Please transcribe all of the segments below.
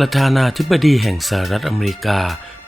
ประธานาธิบดีแห่งสหรัฐอเมริกา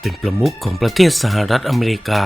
เป็นประมุขของประเทศสหรัฐอเมริกา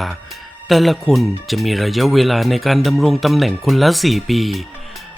แต่ละคนจะมีระยะเวลาในการดำรงตำแหน่งคนละ 4 ปี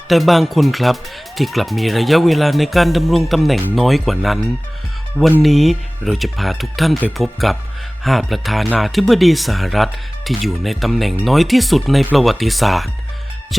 แต่บางคนครับที่กลับมีระยะเวลาในการดำรงตำแหน่งน้อยกว่านั้น วันนี้เราจะพาทุกท่านไปพบกับ 5 ประธานาธิบดีสหรัฐที่อยู่ในตำแหน่งน้อยที่สุดในประวัติศาสตร์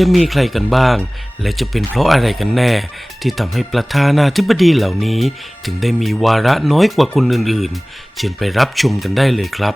จะมีใครกันบ้าง และจะเป็นเพราะอะไรกันแน่ ที่ทำให้ประธานาธิบดีเหล่านี้ ถึงได้มีวาระน้อยกว่าคนอื่นๆ เชิญไปรับชมกันได้เลยครับ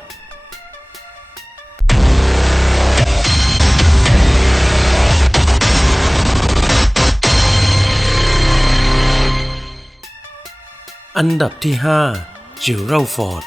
อันดับที่ 5 เจอรัลฟอร์ด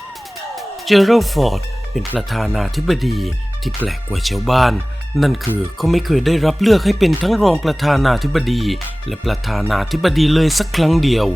เจอรัลฟอร์ดเป็นประธานาธิบดีที่แปลกกว่าชาวบ้าน นั่นคือเขาไม่เคยได้รับเลือกให้เป็นทั้งรองประธานาธิบดี และประธานาธิบดีเลยสักครั้งเดียว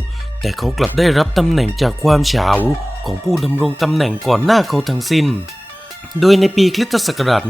แต่เขากลับได้รับตำแหน่งจากความเฉาของผู้ดำรงตำแหน่งก่อนหน้าเขาทั้งสิ้น โดยในปีคริสตศักราช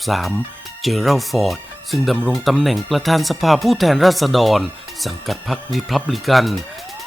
1973 เจอรัลฟอร์ด ซึ่งดำรงตำแหน่งประธานสภาผู้แทนราษฎร สังกัดพรรคริพับลิกัน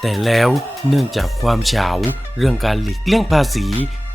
แต่แล้วเนื่องจากความเฉาเรื่องการหลีกเลี่ยงภาษี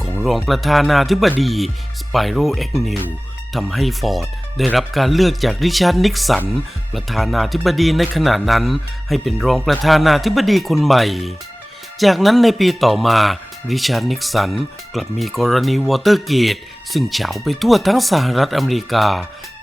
ของรองประธานาธิบดีสไปโรเอ็กนิว ทำให้ฟอร์ดได้รับการเลือกจากริชาร์ดนิกสัน ประธานาธิบดีในขณะนั้น ให้เป็นรองประธานาธิบดีคนใหม่ จากนั้นในปีต่อมาริชาร์ดนิกสันกลับมีกรณีวอเตอร์เกต ซึ่งเฉาไปทั่วทั้งสหรัฐอเมริกา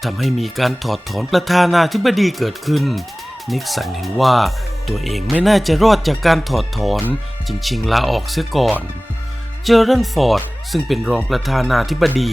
ทำให้มีการถอดถอนประธานาธิบดีเกิดขึ้น นิกสันเห็นว่าตัวเองไม่น่าจะรอดจากการถอดถอนจึงชิงลาออกเสียก่อน เจอรันฟอร์ด ซึ่งเป็นรองประธานาธิบดี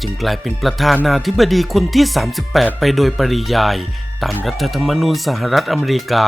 จึงกลายเป็นประธานาธิบดีคนที่ 38 ไปโดยปริยาย ตามรัฐธรรมนูญสหรัฐอเมริกา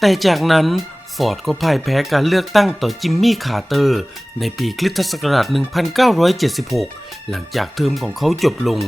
แต่จากนั้นฟอร์ดก็พ่ายแพ้การเลือกตั้งต่อจิมมี่คาร์เตอร์ ในปีคริสตศักราช 1976 หลังจากเทอมของเขาจบลง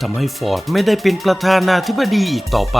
ทำให้ฟอร์ดไม่ได้เป็นประธานาธิบดีอีกต่อไป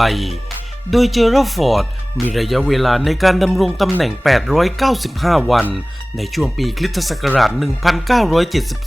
โดยเจอร์ฟอร์ดมีระยะเวลาในการดำรงตำแหน่ง 895 วัน ในช่วงปีคริสตศักราช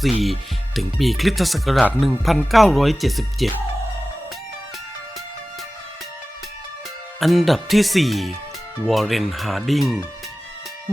1974 ถึงปีคริสตศักราช 1977 อันดับที่ 4 วอร์เรน ฮาร์ดิง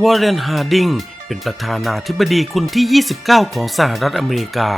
วอร์เรน ฮาร์ดิงเป็นประธานาธิบดีคนที่ 29 ของสหรัฐอเมริกา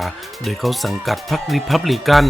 โดยเขาสังกัดพรรคริพับลิกัน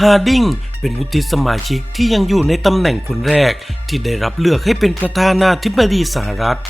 ฮาร์ดิงเป็นวุฒิสมาชิกที่ยังอยู่ในตำแหน่งคนแรก ที่ได้รับเลือกให้เป็นประธานาธิบดีสหรัฐ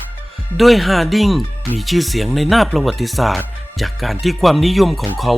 โดยฮาร์ดิงมีชื่อเสียงในหน้าประวัติศาสตร์ จากการที่ความนิยมของเขา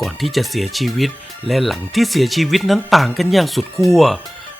ก่อนที่จะเสียชีวิต และหลังที่เสียชีวิตนั้นต่างกันอย่างสุดขั้ว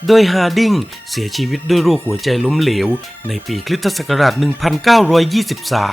โดยฮาร์ดิงเสียชีวิตด้วยโรคหัวใจล้มเหลว ในปีคริสตศักราช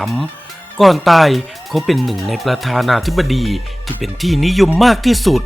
1923 ก่อนตายเขาเป็นหนึ่งในประธานาธิบดีที่เป็นที่นิยมมากที่สุด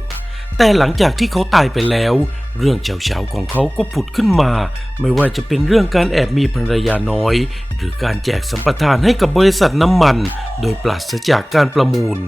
แต่หลังจากที่เขาตายไปแล้ว เรื่องเฉาๆของเขาก็ผุดขึ้นมา ไม่ว่าจะเป็นเรื่องการแอบมีภรรยาน้อย หรือการแจกสัมปทานให้กับบริษัทน้ำมัน โดยปราศจากการประมูล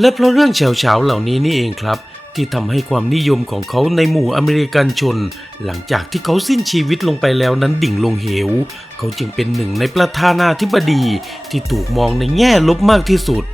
และเพราะเรื่องเฉาๆเหล่านี้นี่เองครับ ที่ทำให้ความนิยมของเขาในหมู่อเมริกันชน หลังจากที่เขาสิ้นชีวิตลงไปแล้วนั้นดิ่งลงเหว เขาจึงเป็นหนึ่งในประธานาธิบดีที่ถูกมองในแง่ลบมากที่สุด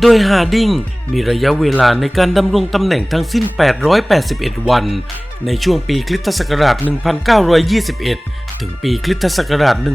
โดยฮาร์ดิงมีระยะเวลาในการดำรงตำแหน่งทั้งสิ้น 881 วัน ในช่วงปีคริสตศักราช 1921 ถึงปีคริสตศักราช 1923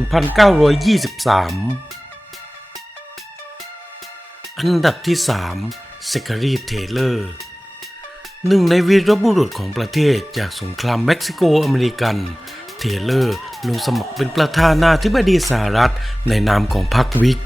อันดับที่ 3 เซคารีเทเลอร์หนึ่งในวีรบุรุษของประเทศจากสงครามเม็กซิโกอเมริกัน เทเลอร์ลงสมัครเป็นประธานาธิบดีสหรัฐในนามของพรรควิก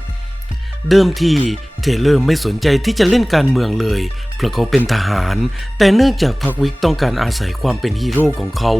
เดิมทีเทเลอร์ไม่สนใจที่จะเล่นการเมืองเลย เพราะเขาเป็นทหาร แต่เนื่องจากพรรควิกต้องการอาศัยความเป็นฮีโร่ของเขา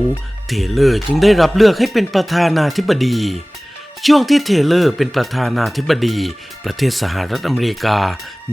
เทเลอร์จึงได้รับเลือกให้เป็นประธานาธิบดี ช่วงที่เทเลอร์เป็นประธานาธิบดี ประเทศสหรัฐอเมริกา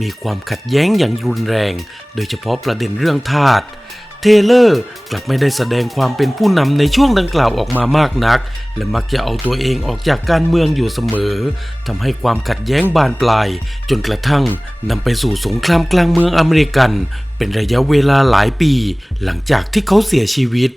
มีความขัดแย้งอย่างรุนแรง โดยเฉพาะประเด็นเรื่องทาส เทเลอร์กลับไม่ได้แสดงความเป็นผู้นำในช่วงดังกล่าวออกมามากนัก และมักจะเอาตัวเองออกจากการเมืองอยู่เสมอทำให้ความขัดแย้งบานปลาย จนกระทั่งนำไปสู่สงครามกลางเมืองอเมริกัน เป็นระยะเวลาหลายปี หลังจากที่เขาเสียชีวิต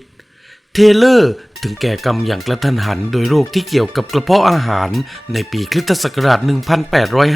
เทเลอร์ถึงแก่กรรมอย่างกระทันหันโดยโรคที่เกี่ยวกับกระเพาะอาหารในปีคริสตศักราช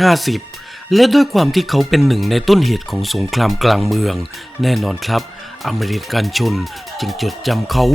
1850 และด้วยความที่เขาเป็นหนึ่งในต้นเหตุของสงครามกลางเมือง แน่นอนครับ อเมริกันชนจึงจดจำเขา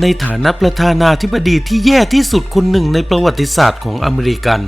ในฐานะประธานาธิบดีที่แย่ที่สุดคนหนึ่งในประวัติศาสตร์ของอเมริกัน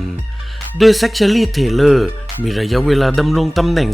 โดยแซคเชอรี่เทเลอร์มีระยะเวลาดำรงตำแหน่ง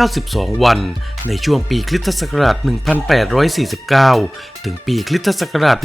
492 วัน ในช่วงปีคริสตศักราช 1849 ถึงปีคริสตศักราช 1850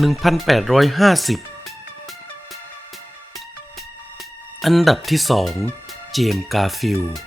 อันดับที่ 2 เจมส์กาฟิลด์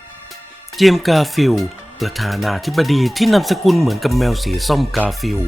จมส์กาฟิลประธานาธิบดีที่นามสกุลเหมือนกับแมวสีส้มกาฟิล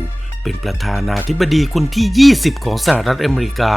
เป็นประธานาธิบดีคนที่ 20 ของสหรัฐอเมริกา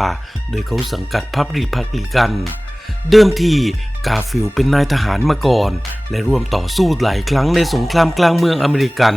โดยเขาสังกัดพับรีพับลิกัน เดิมทีกาฟิลเป็นนายทหารมาก่อน และร่วมต่อสู้หลายครั้งในสงครามกลางเมืองอเมริกัน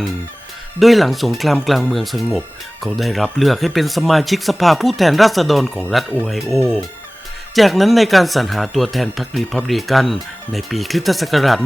โดยหลังสงครามกลางเมืองสงบ เขาได้รับเลือกให้เป็นสมาชิกสภาผู้แทนราษฎรของรัฐโอไฮโอ จากนั้นในการสรรหาตัวแทนพรรครีพับลิกัน ในปีคริสตศักราช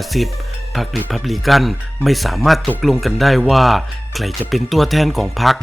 1880 พรรครีพับลิกันไม่สามารถตกลงกันได้ว่า ใครจะเป็นตัวแทนของพรรค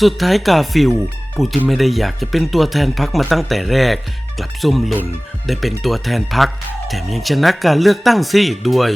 สุดท้ายกาฟิลผู้ที่ไม่ได้อยากจะเป็นตัวแทนพรรคมาตั้งแต่แรก กลับซุ่มหล่นได้เป็นตัวแทนพรรคแถมยังชนะการเลือกตั้งเสีอีกด้วย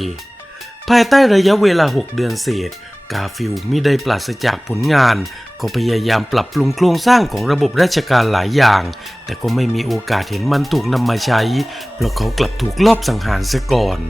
ภายใต้ระยะเวลา 6 เดือนเศษ กาฟิลด์มิได้ปราศจากผลงาน ก็พยายามปรับปรุงโครงสร้างของระบบราชการหลายอย่าง แต่ก็ไม่มีโอกาสเห็นมันถูกนำมาใช้ เพราะเขากลับถูกลอบสังหารเสียก่อน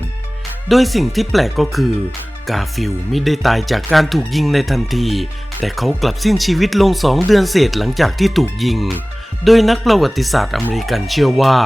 โดยสิ่งที่แปลกก็คือกาฟิลไม่ได้ตายจากการถูกยิงในทันที แต่เขากลับสิ้นชีวิตลงสองเดือนเศษหลังจากที่ถูกยิง โดยนักประวัติศาสตร์อเมริกันเชื่อว่า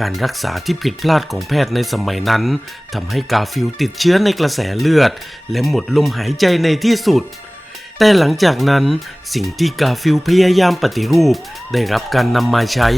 การรักษาที่ผิดพลาดของแพทย์ในสมัยนั้นทำให้กาฟิลติดเชื้อในกระแสเลือด และหมดลมหายใจในที่สุด แต่หลังจากนั้นสิ่งที่กาฟิลพยายามปฏิรูป ได้รับการนำมาใช้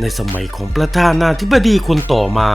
ในสมัยของประธานาธิบดีคนต่อมา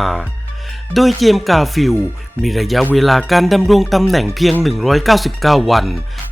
โดยเจมกาฟิลมีระยะเวลาการดำรงตำแหน่งเพียง 199 วัน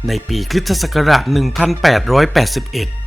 ในปีคริสตศักราช 1881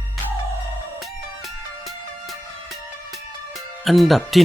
อันดับที่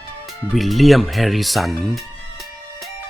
1วิลเลียมแฮร์ริสัน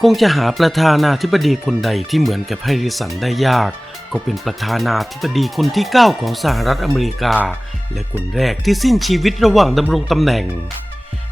คงจะหาประธานาธิบดีคนใดที่เหมือนกับแฮร์ริสันได้ยาก ก็เป็นประธานาธิบดีคนที่ 9 ของสหรัฐอเมริกา และคนแรกที่สิ้นชีวิตระหว่างดำรงตำแหน่ง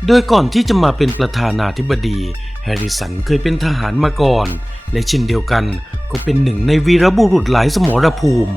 โดยก่อนที่จะมาเป็นประธานาธิบดีแฮร์ริสันเคยเป็นทหารมาก่อน และเช่นเดียวกันก็เป็นหนึ่งในวีรบุรุษหลายสมรภูมิ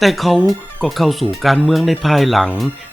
แต่เขาก็เข้าสู่การเมืองในภายหลัง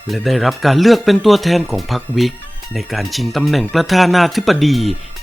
และได้รับการเลือกเป็นตัวแทนของพรรควิก ในการชิงตำแหน่งประธานาธิบดี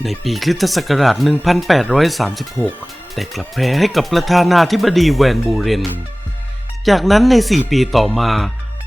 ในปีคริสตศักราช 1836 แต่กลับแพ้ให้กับประธานาธิบดีแวนบูเรน จากนั้นใน 4 ปีต่อมา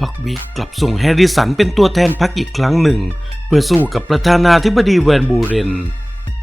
พรรควิกกลับส่งแฮร์ริสันเป็นตัวแทนพรรคอีกครั้งหนึ่ง เพื่อสู้กับประธานาธิบดีแวนบูเรน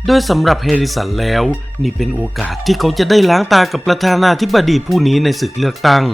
โดยสำหรับแฮร์ริสันแล้ว นี่เป็นโอกาสที่เขาจะได้ล้างตากับประธานาธิบดีผู้นี้ในศึกเลือกตั้ง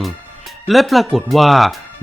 และปรากฏว่า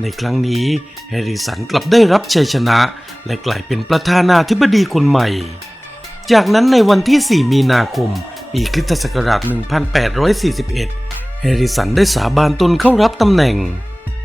ในครั้งนี้แฮร์ริสันกลับได้รับชัยชนะ และกลายเป็นประธานาธิบดีคนใหม่ จากนั้นในวันที่ 4 มีนาคม ปีคริสตศักราช 1841 แฮร์ริสันได้สาบานตนเข้ารับตำแหน่ง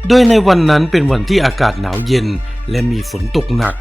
โดยในวันนั้นเป็นวันที่อากาศหนาวเย็นและมีฝนตกหนัก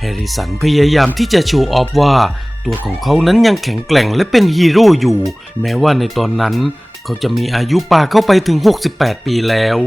แฮร์ริสันพยายามที่จะโชว์ออฟว่า ตัวของเขานั้นยังแข็งแกร่งและเป็นฮีโร่อยู่ แม้ว่าในตอนนั้น เขาจะมีอายุปาเข้าไปถึง 68 ปีแล้ว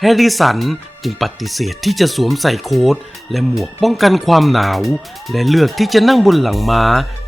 แฮร์ริสันจึงปฏิเสธที่จะสวมใส่โค้ทและหมวกป้องกันความหนาว และเลือกที่จะนั่งบนหลังม้า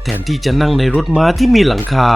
แทนที่จะนั่งในรถม้าที่มีหลังคา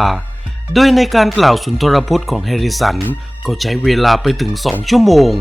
โดยในการกล่าวสุนทรพจน์ของแฮร์ริสันก็ใช้เวลาไปถึง2ชั่วโมง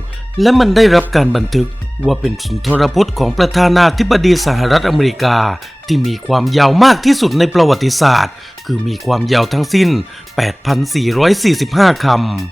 และมันได้รับการบันทึกว่าเป็นสุนทรพจน์ของประธานาธิบดีสหรัฐอเมริกา ที่มีความยาวมากที่สุดในประวัติศาสตร์ คือมีความยาวทั้งสิ้น 8,445 ค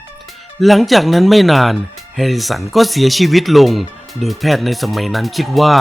ำ หลังจากนั้นไม่นานแฮริสันก็เสียชีวิตลง โดยแพทย์ในสมัยนั้นคิดว่า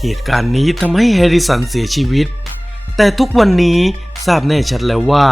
เหตุการณ์นี้ทำให้แฮริสันเสียชีวิต แต่ทุกวันนี้ทราบแน่ชัดแล้วว่า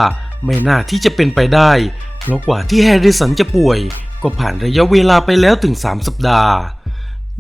ไม่น่าที่จะเป็นไปได้ เพราะกว่าที่แฮร์ริสันจะป่วย ก็ผ่านระยะเวลาไปแล้วถึง 3 สัปดาห์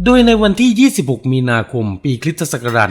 โดยในวันที่ 26 มีนาคม ปีคริสตศักราช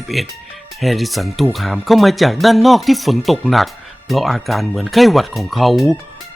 1841 แฮร์ริสันถูกหามเข้ามาจากด้านนอกที่ฝนตกหนัก เพราะอาการเหมือนไข้หวัดของเขา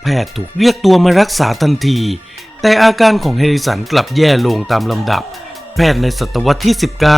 แพทย์ถูกเรียกตัวมารักษาทันที แต่อาการของแฮริสันกลับแย่ลงตามลำดับ แพทย์ในศตวรรษที่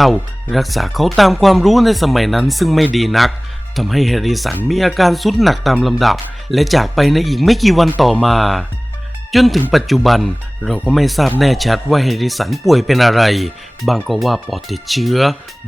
19 รักษาเขาตามความรู้ในสมัยนั้นซึ่งไม่ดีนักทำให้แฮร์ริสันมีอาการสุดหนักตามลำดับ และจากไปในอีกไม่กี่วันต่อมา จนถึงปัจจุบันเราก็ไม่ทราบแน่ชัดว่าแฮริสันป่วยเป็นอะไร บางก็ว่าปอดติดเชื้อ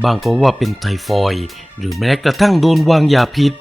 บางก็ว่าเป็นไทฟอยด์หรือแม้กระทั่งโดนวางยาพิษ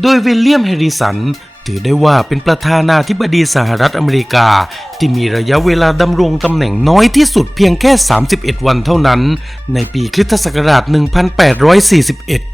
โดยวิลเลียมแฮร์ริสันถือได้ว่าเป็นประธานาธิบดีสหรัฐอเมริกา ที่มีระยะเวลาดำรงตำแหน่งน้อยที่สุดเพียงแค่ 31 วันเท่านั้น ในปีคริสตศักราช 1841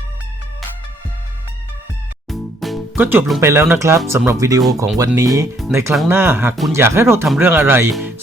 ก็จบลงไปแล้วนะครับสำหรับวิดีโอของวันนี้ ในครั้งหน้าหากคุณอยากให้เราทำเรื่องอะไร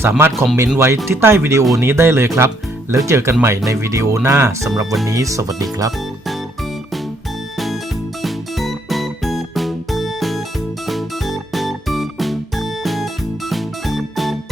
สามารถคอมเมนต์ไว้ที่ใต้วิดีโอนี้ได้เลยครับ แล้วเจอกันใหม่ในวิดีโอหน้าสำหรับวันนี้ สวัสดีครับ